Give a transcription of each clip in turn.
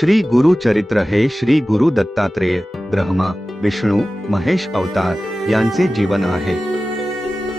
श्री गुरु चरित्र हे श्री गुरु दत्तात्रेय ब्रह्मा विष्णू महेश अवतार यांचे जीवन आहे.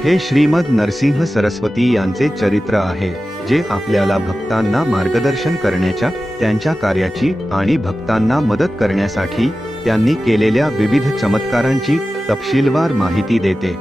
हे श्रीमद नरसिंह सरस्वती यांचे चरित्र आहे जे आपल्याला भक्तांना मार्गदर्शन करण्याच्या त्यांच्या कार्याची आणि भक्तांना मदत करण्यासाठी त्यांनी केलेल्या विविध चमत्कारांची तपशीलवार माहिती देते.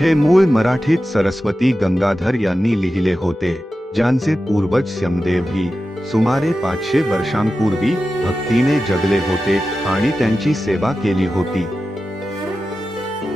हे मूळ मराठीत सरस्वती गंगाधर यांनी लिहिले होते. ज्यांचे पूर्वज श्यमदेव ही. सुमारे पाचशे वर्षांपूर्वी भक्तीने जगले होते आणि त्यांची सेवा केली होती.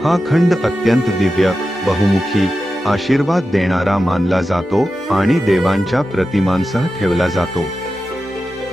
हा खंड अत्यंत दिव्य बहुमुखी आशीर्वाद देणारा मानला जातो आणि देवांच्या प्रतिमांसह ठेवला जातो.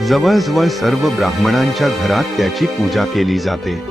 जवळजवळ सर्व ब्राह्मणांच्या घरात त्याची पूजा केली जाते.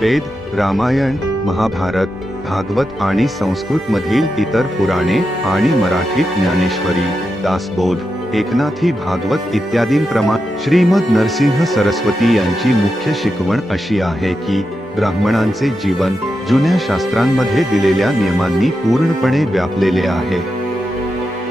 वेद रामायण महाभारत भागवत आणि संस्कृत मधील इतर पुराणे आणि मराठीत ज्ञानेश्वरी दासबोध एकनाथी भागवत इत्यादींप्रमाणे श्रीमद नरसिंह सरस्वती यांची मुख्य शिकवण अशी आहे की ब्राह्मणांचे जीवन जुन्या शास्त्रांमध्ये दिलेल्या नियमांनी पूर्णपणे व्यापलेले आहे.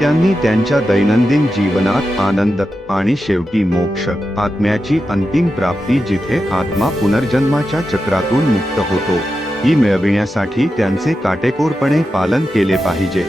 त्यांनी त्यांच्या दैनंदिन जीवनात आनंद आणि शेवटी मोक्ष आत्म्याची अंतिम प्राप्ती जिथे आत्मा पुनर्जन्माच्या चक्रातून मुक्त होतो. ही मिळविण्यासाठी त्यांचे काटेकोरपणे पालन केले पाहिजे.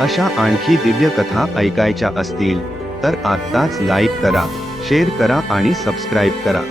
अशा आणखी दिव्य कथा ऐकायच्या असतील तर आत्ताच लाईक करा शेअर करा आणि सबस्क्राईब करा.